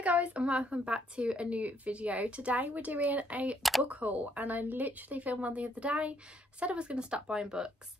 Hi guys and welcome back to a new video. Today we're doing a book haul and I literally filmed one the other day, said I was going to stop buying books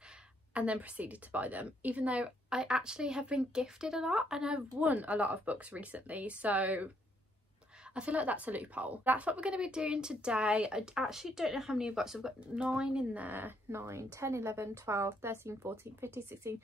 and then proceeded to buy them even though I actually have been gifted a lot and I've won a lot of books recently so I feel like that's a loophole. That's what we're going to be doing today. I actually don't know how many I've got. So I've got 9 in there. 9, 10, 11, 12, 13, 14, 15, 16,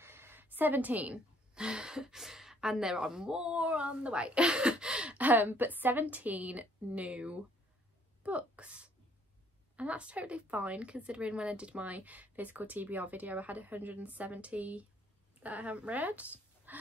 17. and there are more on the way. um, but 17 new books. And that's totally fine considering when I did my physical TBR video I had 170 that I haven't read.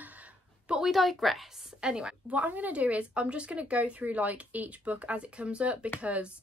But we digress. Anyway, what I'm going to do is I'm just going to go through like each book as it comes up because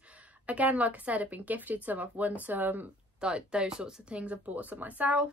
again, like I said, I've been gifted some, I've won some, like those sorts of things. I've bought some myself.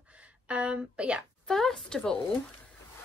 Um, but yeah, first of all,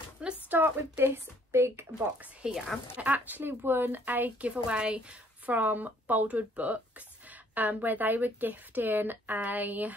I'm going to start with this big box here. I actually won a giveaway from Boldwood Books um, where they were gifting a,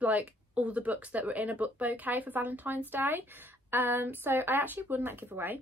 like, all the books that were in a book bouquet for Valentine's Day. Um, so I actually won that giveaway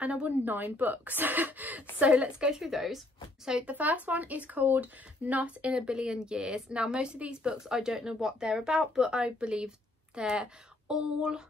and I won nine books. so let's go through those. So the first one is called Not in a Billion Years. Now most of these books I don't know what they're about but I believe they're all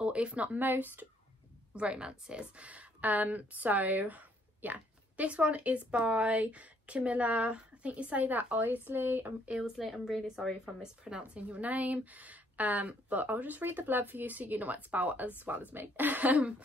or if not most romances. Um so yeah. This one is by camilla i think you say that isley i'm ilsley i'm really sorry if i'm mispronouncing your name. Um but i'll just read the blurb for you so you know what it's about as well as me. Um,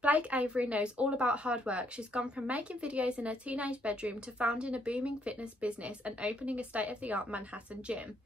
Blake Avery knows all about hard work. She's gone from making videos in her teenage bedroom to founding a booming fitness business and opening a state-of-the-art Manhattan gym.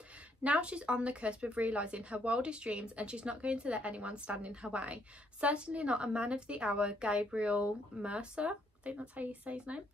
Now she's on the cusp of realising her wildest dreams and she's not going to let anyone stand in her way. Certainly not a man of the hour, Gabriel Mercer, I think that's how you say his name,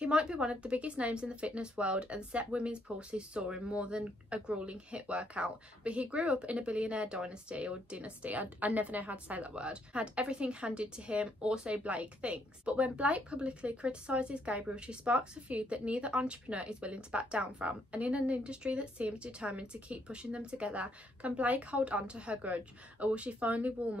he might be one of the biggest names in the fitness world and set women's pulses soaring more than a grueling HIIT workout, but he grew up in a billionaire dynasty or dynasty, I, I never know how to say that word, had everything handed to him, or so Blake thinks. But when Blake publicly criticises Gabriel, she sparks a feud that neither entrepreneur is willing to back down from, and in an industry that seems determined to keep pushing them together, can Blake hold on to her grudge, or will she finally warm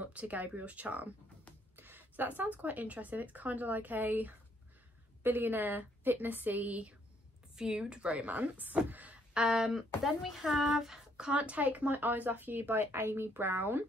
up to Gabriel's charm? So that sounds quite interesting. It's kind of like a billionaire fitnessy feud romance. Um, then we have Can't Take My Eyes Off You by Amy Brown.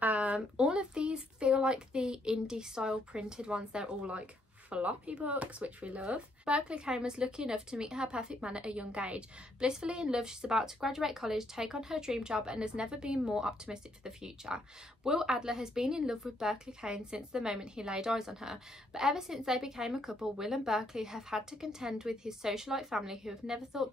Um, all of these feel like the indie style printed ones. They're all like floppy books, which we love. Berkeley Kane was lucky enough to meet her perfect man at a young age. Blissfully in love, she's about to graduate college, take on her dream job, and has never been more optimistic for the future. Will Adler has been in love with Berkeley Kane since the moment he laid eyes on her, but ever since they became a couple, Will and Berkeley have had to contend with his socialite family who have never thought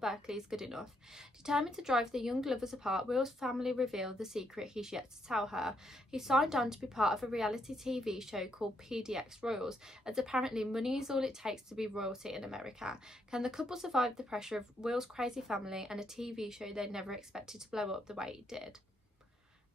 Berkeley is good enough. Determined to drive the young lovers apart, Will's family reveal the secret he's yet to tell her. He signed on to be part of a reality TV show called PDX Royals, as apparently money is all it takes to be royalty in America. Can the couple survive the pressure of Will's crazy family and a TV show they never expected to blow up the way it did?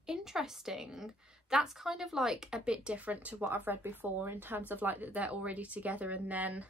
Interesting. That's kind of like a bit different to what I've read before in terms of like that they're already together and then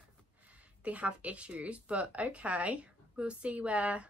they have issues. But okay, we'll see where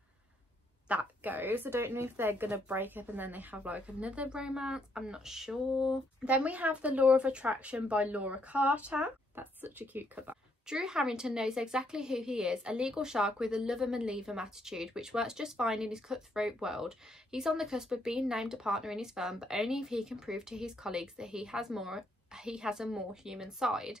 that goes. I don't know if they're gonna break up and then they have like another romance. I'm not sure. Then we have The Law of Attraction by Laura Carter. That's such a cute cover. Drew Harrington knows exactly who he is, a legal shark with a love him and leave him attitude, which works just fine in his cutthroat world. He's on the cusp of being named a partner in his firm, but only if he can prove to his colleagues that he has more he has a more human side.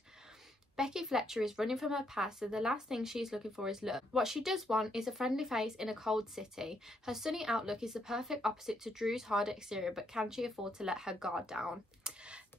Becky Fletcher is running from her past, so the last thing she's looking for is love. What she does want is a friendly face in a cold city. Her sunny outlook is the perfect opposite to Drew's hard exterior, but can she afford to let her guard down?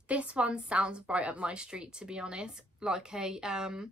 This one sounds right up my street, to be honest. Like a um,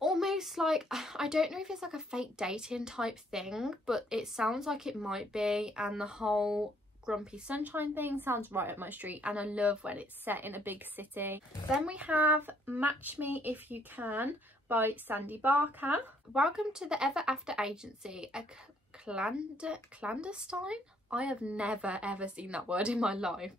almost like I don't know if it's like a fake dating type thing but it sounds like it might be and the whole grumpy sunshine thing sounds right up my street and I love when it's set in a big city. Then we have Match Me If You Can by Sandy Barker. Welcome to the Ever After Agency, a clandestine I have never ever seen that word in my life.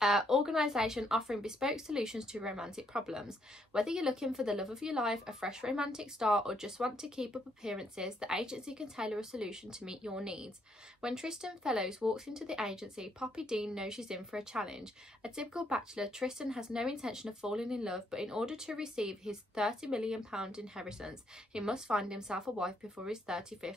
Uh, organisation offering bespoke solutions to romantic problems. Whether you're looking for the love of your life, a fresh romantic start, or just want to keep up appearances, the agency can tailor a solution to meet your needs. When Tristan Fellows walks into the agency, Poppy Dean knows she's in for a challenge. A typical bachelor, Tristan has no intention of falling in love, but in order to receive his £30 million inheritance, he must find himself a wife before his 35th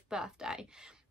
birthday.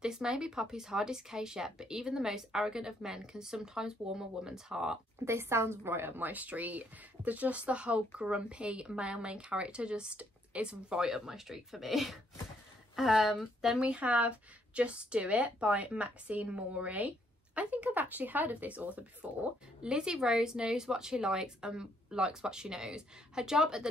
This may be Poppy's hardest case yet, but even the most arrogant of men can sometimes warm a woman's heart. This sounds right up my street. There's just the whole grumpy male main character just is right up my street for me. um, then we have Just Do It by Maxine Morrey. I think I've actually heard of this author before. Lizzie Rose knows what she likes and likes what she knows. Her job at the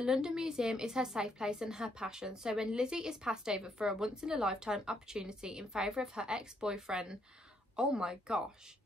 London Museum is her safe place and her passion. So when Lizzie is passed over for a once in a lifetime opportunity in favour of her ex-boyfriend, oh my gosh,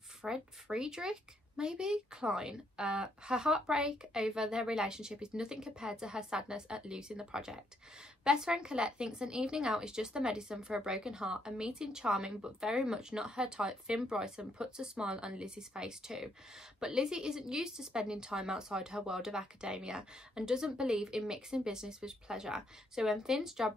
Fred Friedrich? maybe Klein. Uh, her heartbreak over their relationship is nothing compared to her sadness at losing the project. Best friend Colette thinks an evening out is just the medicine for a broken heart, and meeting charming but very much not her type Finn Bryson puts a smile on Lizzie's face too. But Lizzie isn't used to spending time outside her world of academia and doesn't believe in mixing business with pleasure. So when Finn's job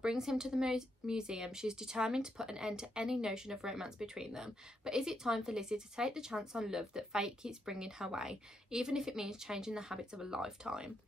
brings him to the mu museum, she's determined to put an end to any notion of romance between them. But is it time for Lizzie to take the chance on love that fate keeps bringing her way, even if it means changing the habits of a lifetime?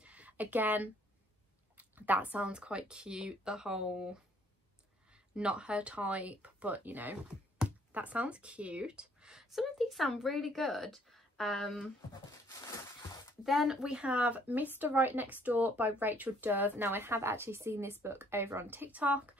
Again, that sounds quite cute the whole not her type but you know that sounds cute some of these sound really good um then we have Mr. Right Next Door by Rachel Dove. Now I have actually seen this book over on TikTok.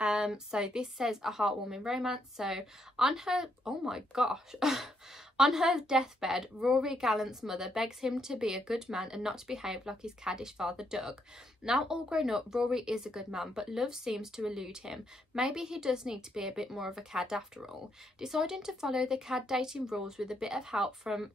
Um, so this says a heartwarming romance. So on her, oh my gosh, On her deathbed, Rory Gallant's mother begs him to be a good man and not to behave like his caddish father Doug. Now all grown up, Rory is a good man, but love seems to elude him. Maybe he does need to be a bit more of a cad after all. Deciding to follow the cad dating rules with a bit of help from...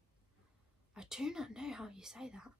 I do not know how you say that.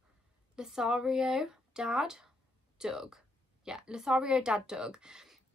Lothario Dad Doug. Yeah, Lothario Dad Doug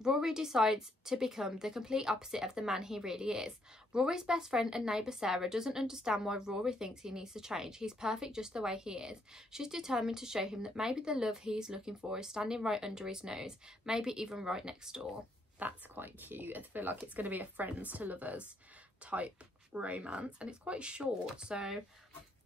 Rory decides to become the complete opposite of the man he really is. Rory's best friend and neighbour Sarah doesn't understand why Rory thinks he needs to change. He's perfect just the way he is. She's determined to show him that maybe the love he's looking for is standing right under his nose, maybe even right next door. That's quite cute. I feel like it's going to be a friends to lovers type romance and it's quite short so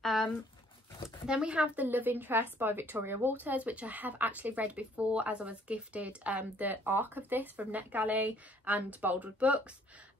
um then we have The Love Interest by Victoria Walters, which I have actually read before as I was gifted um, the arc of this from NetGalley and Boldwood Books.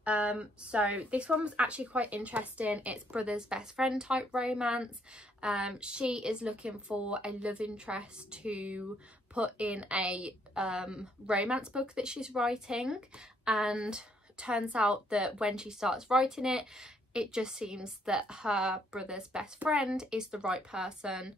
Um, so this one was actually quite interesting. It's brother's best friend type romance. Um, she is looking for a love interest to put in a um, romance book that she's writing and turns out that when she starts writing it it just seems that her brother's best friend is the right person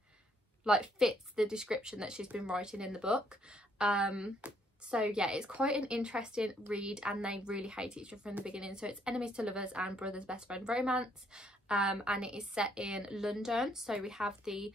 like fits the description that she's been writing in the book. Um so yeah it's quite an interesting read and they really hate each other from the beginning. So it's enemies to lovers and brothers best friend romance. Um and it is set in london so we have the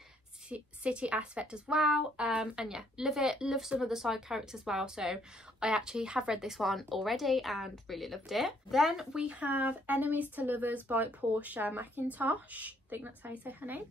city aspect as well. Um and yeah love it love some of the side characters as well. So i actually have read this one already and really loved it. Then we have enemies to lovers by portia MacIntosh. I think that's how you say her name.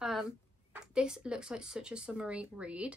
Um this looks like such a summery read.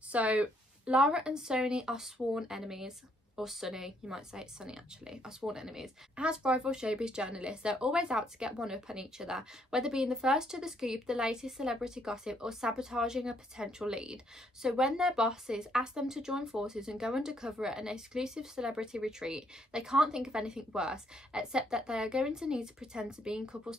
So lara and sony are sworn enemies or Sunny, you might say it's Sunny actually, are sworn enemies. As rival showbiz journalists, they're always out to get one up on each other, whether being the first to the scoop, the latest celebrity gossip, or sabotaging a potential lead. So when their bosses ask them to join forces and go undercover at an exclusive celebrity retreat, they can't think of anything worse, except that they are going to need to pretend to be in couples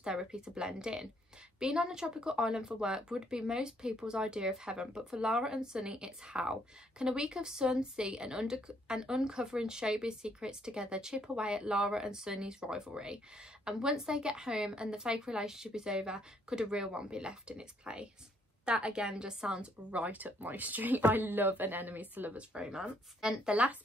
therapy to blend in. Being on a tropical island for work would be most people's idea of heaven, but for Lara and Sunny, it's hell. Can a week of sun, sea, and, under and uncovering showbiz secrets together chip away at Lara and Sunny's rivalry? And once they get home and the fake relationship is over, could a real one be left in its place? That again just sounds right up my street. I love an enemies to lovers romance. And the last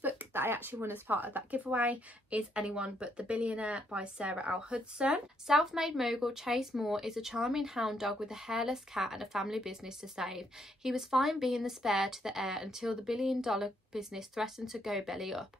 book that I actually won as part of that giveaway is Anyone But the Billionaire by Sarah Al Hudson. Self-made mogul Chase Moore is a charming hound dog with a hairless cat and a family business to save. He was fine being the spare to the heir until the billion dollar business threatened to go belly up.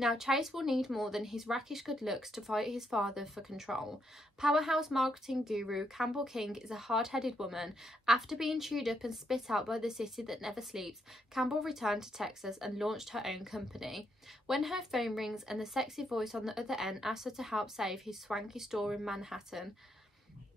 Now, Chase will need more than his rakish good looks to fight his father for control. Powerhouse marketing guru Campbell King is a hard headed woman. After being chewed up and spit out by the city that never sleeps, Campbell returned to Texas and launched her own company. When her phone rings and the sexy voice on the other end asks her to help save his swanky store in Manhattan,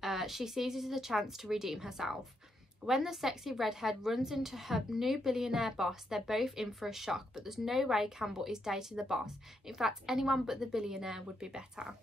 uh, she seizes the chance to redeem herself. When the sexy redhead runs into her new billionaire boss, they're both in for a shock, but there's no way Campbell is dating the boss. In fact, anyone but the billionaire would be better.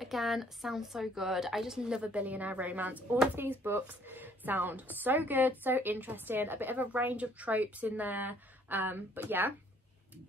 Again, sounds so good. I just love a billionaire romance. All of these books sound so good, so interesting. A bit of a range of tropes in there. Um, but yeah,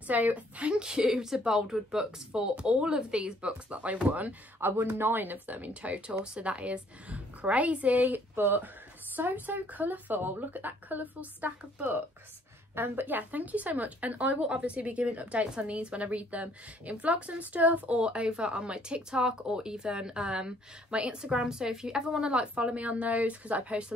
so thank you to Boldwood Books for all of these books that I won. I won nine of them in total, so that is crazy, but so, so colourful. Look at that colourful stack of books. Um, but yeah, thank you so much. And I will obviously be giving updates on these when I read them in vlogs and stuff or over on my TikTok or even um, my Instagram. So if you ever want to like follow me on those because I post a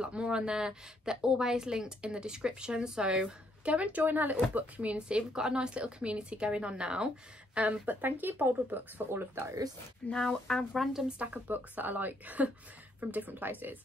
lot more on there, they're always linked in the description. So go and join our little book community. We've got a nice little community going on now. Um, but thank you Boldwood Books for all of those. Now, a random stack of books that I like from different places.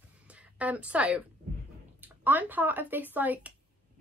Um, so I'm part of this like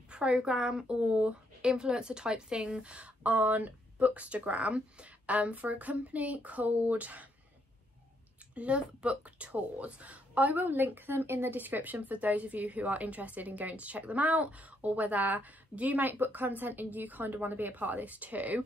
program or influencer type thing on Bookstagram um, for a company called Love Book Tours. I will link them in the description for those of you who are interested in going to check them out or whether you make book content and you kind of want to be a part of this too.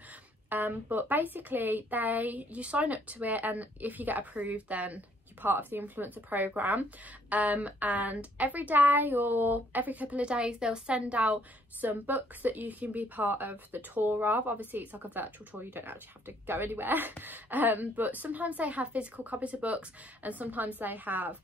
Um, but basically they you sign up to it and if you get approved then part of the influencer program. Um, and every day or every couple of days they'll send out some books that you can be part of the tour of. Obviously it's like a virtual tour you don't actually have to go anywhere. Um, but sometimes they have physical copies of books and sometimes they have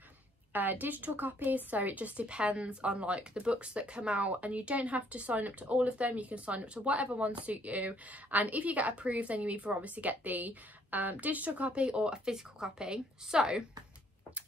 uh, digital copies. So it just depends on like the books that come out and you don't have to sign up to all of them. You can sign up to whatever ones suit you. And if you get approved then you either obviously get the um, digital copy or a physical copy so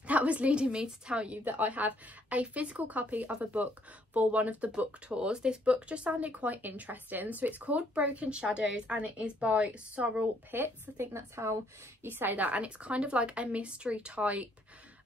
that was leading me to tell you that I have a physical copy of a book for one of the book tours. This book just sounded quite interesting. So it's called Broken Shadows and it is by Sorrel Pitts. I think that's how you say that. And it's kind of like a mystery type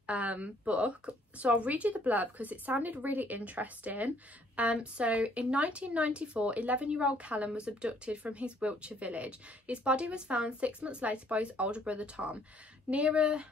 um, book. So I'll read you the blurb because it sounded really interesting. Um, so in 1994, 11-year-old Callum was abducted from his Wiltshire village. His body was found six months later by his older brother Tom. Near a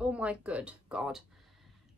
oh my good god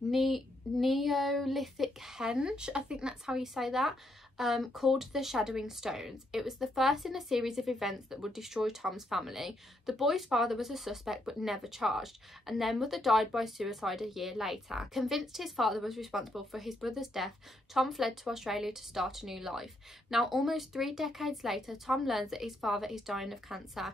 ne neolithic henge i think that's how you say that um, called The Shadowing Stones. It was the first in a series of events that would destroy Tom's family. The boy's father was a suspect but never charged, and their mother died by suicide a year later. Convinced his father was responsible for his brother's death, Tom fled to Australia to start a new life. Now, almost three decades later, Tom learns that his father is dying of cancer.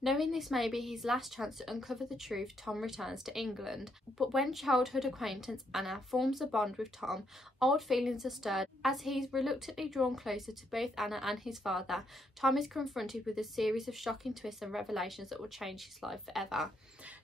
Knowing this may be his last chance to uncover the truth, Tom returns to England. But when childhood acquaintance Anna forms a bond with Tom, old feelings are stirred as he's reluctantly drawn drawn closer to both Anna and his father, Tom is confronted with a series of shocking twists and revelations that will change his life forever.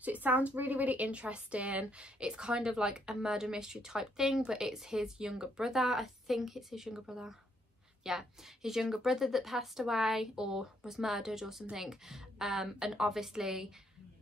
So it sounds really, really interesting. It's kind of like a murder mystery type thing, but it's his younger brother. I think it's his younger brother yeah his younger brother that passed away or was murdered or something um, and obviously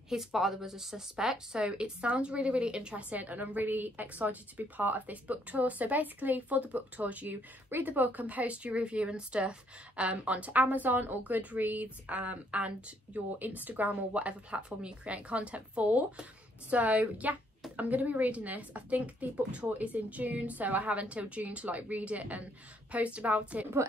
his father was a suspect. So it sounds really really interesting and i'm really excited to be part of this book tour. So basically for the book tours you read the book and post your review and stuff um, onto amazon or goodreads um, and your instagram or whatever platform you create content for. So yeah I'm going to be reading this. I think the book tour is in June, so I have until June to like read it and post about it. But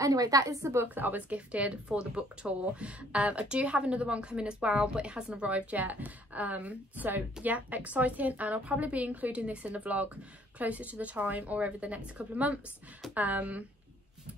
anyway, that is the book that I was gifted for the book tour. Um, I do have another one coming as well, but it hasn't arrived yet. Um, so yeah, exciting. And I'll probably be including this in the vlog closer to the time or over the next couple of months. Um,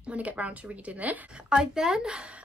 when I get round to reading it. I then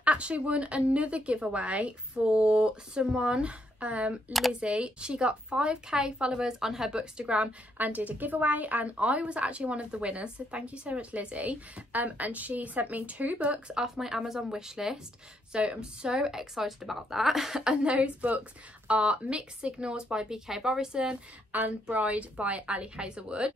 actually won another giveaway for someone um, Lizzie. She got 5k followers on her Bookstagram and did a giveaway and I was actually one of the winners so thank you so much Lizzie um, and she sent me two books off my Amazon wish list so I'm so excited about that and those books are Mixed Signals by BK Borison and Bride by Ali Hazelwood.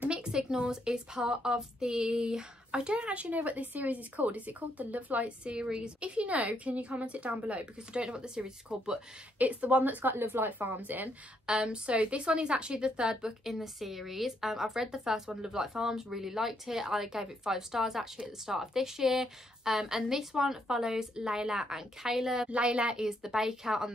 Mixed Signals is part of the I don't actually know what this series is called. Is it called the Lovelight series? If you know, can you comment it down below because I don't know what the series is called, but it's the one that's got Lovelight Farms in. Um, so this one is actually the third book in the series. Um, I've read the first one, Lovelight Farms, really liked it. I gave it five stars actually at the start of this year. Um, and this one follows Layla and Caleb. Layla is the baker on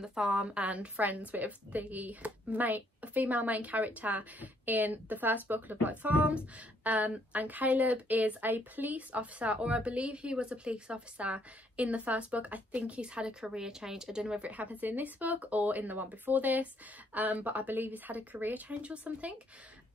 the farm and friends with the main, female main character in the first book, Lovelight Farms. Um, and Caleb is a police officer, or I believe he was a police officer in the first book. I think he's had a career change. I don't know whether it happens in this book or in the one before this, um, but I believe he's had a career change or something.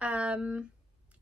Um,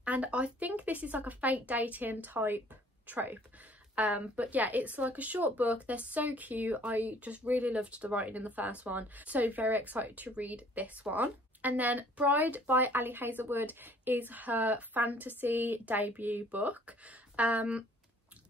and I think this is like a fake dating type trope um, but yeah it's like a short book. They're so cute. I just really loved the writing in the first one. So very excited to read this one. And then Bride by Ali Hazelwood is her fantasy debut book. Um,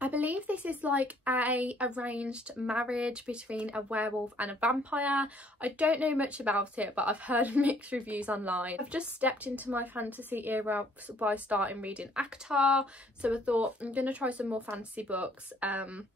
I believe this is like a arranged marriage between a werewolf and a vampire. I don't know much about it but I've heard mixed reviews online. I've just stepped into my fantasy era by starting reading ACOTAR so I thought I'm going to try some more fantasy books. Um,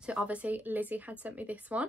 so obviously Lizzie had sent me this one.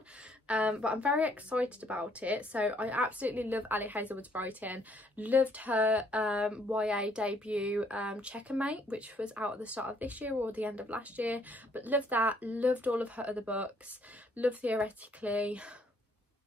Um, but I'm very excited about it. So I absolutely love Ali Hazelwood's writing. Loved her um, YA debut um, Checkmate which was out at the start of this year or the end of last year. But loved that. Loved all of her other books. Loved Theoretically.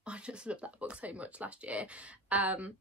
I just loved that book so much last year. Um,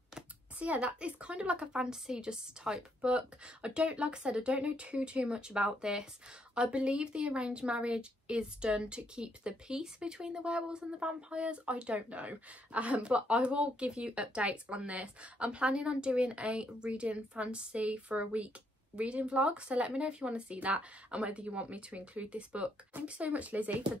so yeah that is kind of like a fantasy just type book. I don't like i said i don't know too too much about this i believe the arranged marriage is done to keep the peace between the werewolves and the vampires. I don't know. Um, but i will give you updates on this. I'm planning on doing a reading fantasy for a week reading vlog so let me know if you want to see that and whether you want me to include this book. Thank you so much lizzie for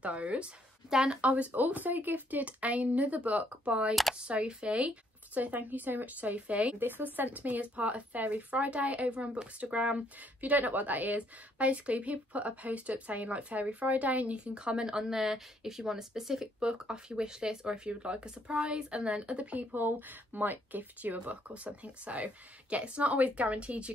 those. Then I was also gifted another book by Sophie so thank you so much Sophie. This was sent to me as part of Fairy Friday over on Bookstagram. If you don't know what that is, basically people put a post up saying like Fairy Friday and you can comment on there if you want a specific book off your wish list or if you would like a surprise and then other people might gift you a book or something. So yeah, it's not always guaranteed you're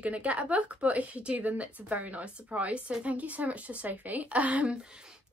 going to get a book but if you do then it's a very nice surprise. So thank you so much to Sophie um,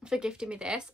for gifting me this.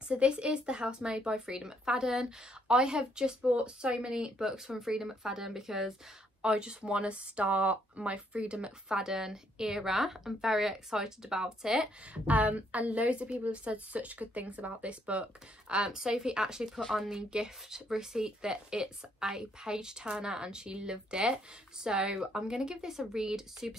So this is The Housemaid by Freida McFadden. I have just bought so many books from Freida McFadden because I just want to start my Freida McFadden era. I'm very excited about it. Um, and loads of people have said such good things about this book. Um, Sophie actually put on the gift receipt that it's a page turner and she loved it. So I'm going to give this a read super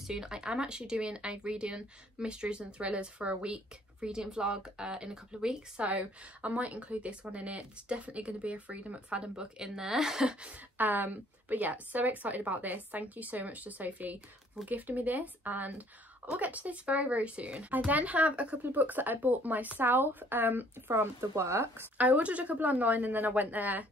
soon. I am actually doing a reading mysteries and thrillers for a week reading vlog uh, in a couple of weeks so I might include this one in it. It's definitely going to be a Freida McFadden book in there. um, but yeah, so excited about this. Thank you so much to Sophie for gifting me this and I'll get to this very very soon. I then have a couple of books that I bought myself um, from The Works. I ordered a couple online and then I went there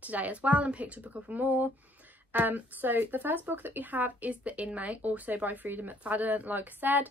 today as well and picked up a couple more. Um, so the first book that we have is The Inmate, also by Freida McFadden, like I said.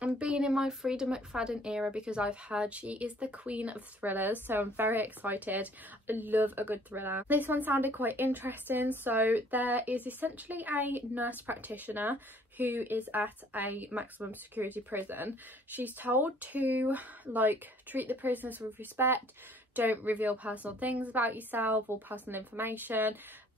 I'm being in my Freida McFadden era because I've heard she is the queen of thrillers so I'm very excited. I love a good thriller. This one sounded quite interesting so there is essentially a nurse practitioner who is at a maximum security prison. She's told to like treat the prisoners with respect, don't reveal personal things about yourself or personal information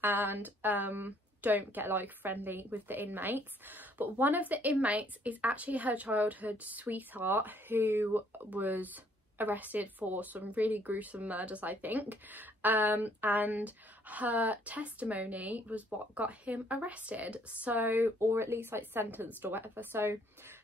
and um don't get like friendly with the inmates but one of the inmates is actually her childhood sweetheart who was arrested for some really gruesome murders I think. Um, and her testimony was what got him arrested. So or at least like sentenced or whatever. So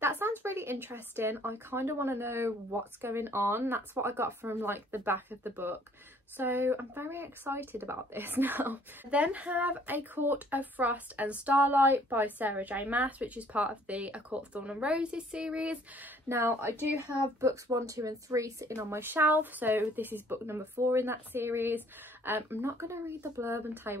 that sounds really interesting I kind of want to know what's going on that's what I got from like the back of the book so I'm very excited about this now. Then have A Court of Frost and Starlight by Sarah J Maas which is part of the A Court of Thorn and Roses series. Now I do have books 1, 2 and 3 sitting on my shelf so this is book number 4 in that series. Um, I'm not going to read the blurb and tell you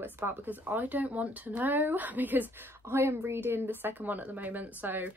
what it's about because I don't want to know because I am reading the second one at the moment so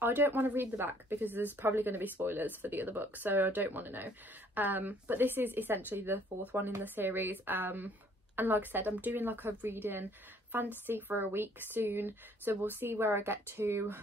I don't want to read the back because there's probably going to be spoilers for the other books so I don't want to know. Um, but this is essentially the fourth one in the series um, and like I said I'm doing like a reading fantasy for a week soon so we'll see where I get to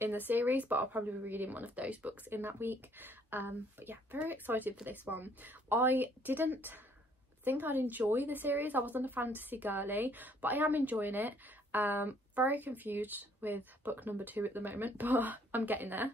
in the series but I'll probably be reading one of those books in that week. Um but yeah very excited for this one. I didn't think I'd enjoy the series. I wasn't a fantasy girly but I am enjoying it um very confused with book number two at the moment but i'm getting there.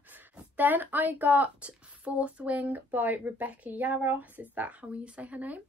Then i got fourth wing by rebecca yarros. Is that how you say her name?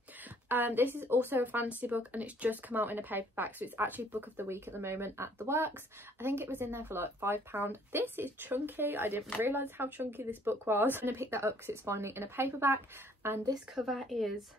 Um this is also a fantasy book and it's just come out in a paperback so it's actually book of the week at the moment at the works. I think it was in there for like five pound. This is chunky. I didn't realize how chunky this book was. I'm gonna pick that up because it's finally in a paperback and this cover is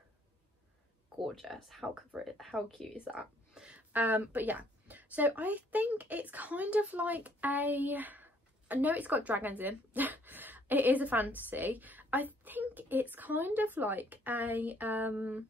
gorgeous. How cover it how cute is that? Um but yeah so I think it's kind of like a, I know it's got dragons in, it is a fantasy. I think it's kind of like a um,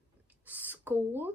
school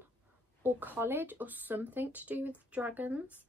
or college or something to do with dragons.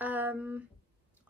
Um,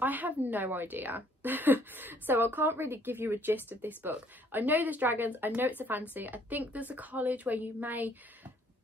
I have no idea. so I can't really give you a gist of this book. I know there's dragons, I know it's a fantasy. I think there's a college where you may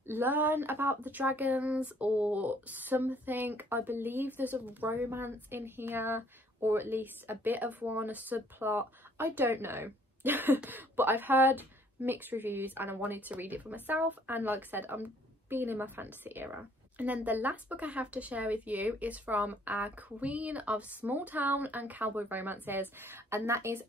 learn about the dragons or something. I believe there's a romance in here or at least a bit of one, a subplot. I don't know. but I've heard mixed reviews and I wanted to read it for myself and like I said I'm being in my fantasy era. And then the last book I have to share with you is from our queen of small town and cowboy romances and that is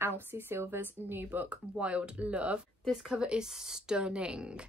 Elsie Silver's new book Wild Love. This cover is stunning.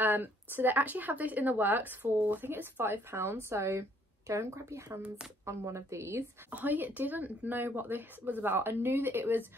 Um, so they actually have this in the works for, I think it's £5, so go and grab your hands on one of these. I didn't know what this was about. I knew that it was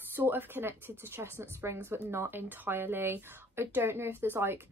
sort of connected to Chestnut Springs, but not entirely. I don't know if there's like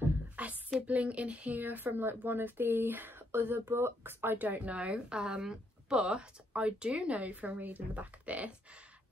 a sibling in here from like one of the other books. I don't know. Um, but I do know from reading the back of this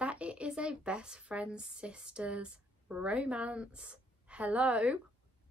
that it is a best friend's sister's romance. Hello?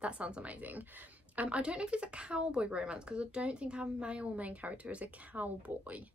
That sounds amazing. Um, I don't know if it's a cowboy romance because I don't think our male main character is a cowboy.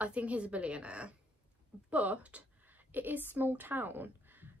I think he's a billionaire. But it is small town,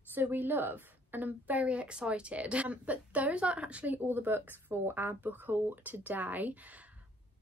so we love and I'm very excited. Um, but those are actually all the books for our book haul today.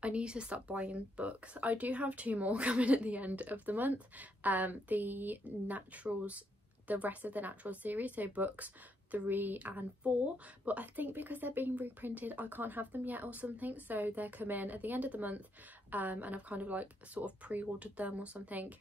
I need to stop buying books. I do have two more coming at the end of the month. Um, the Naturals, the rest of the Naturals series, so books three and four but I think because they're being reprinted I can't have them yet or something. So they're coming at the end of the month um, and I've kind of like sort of pre-ordered them or something.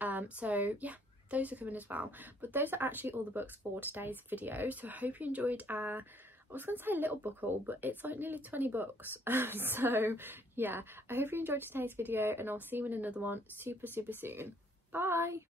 Um, so yeah those are coming as well. But those are actually all the books for today's video. So I hope you enjoyed our I was going to say a little book haul but it's like nearly 20 books. So yeah I hope you enjoyed today's video and I'll see you in another one super super soon. Bye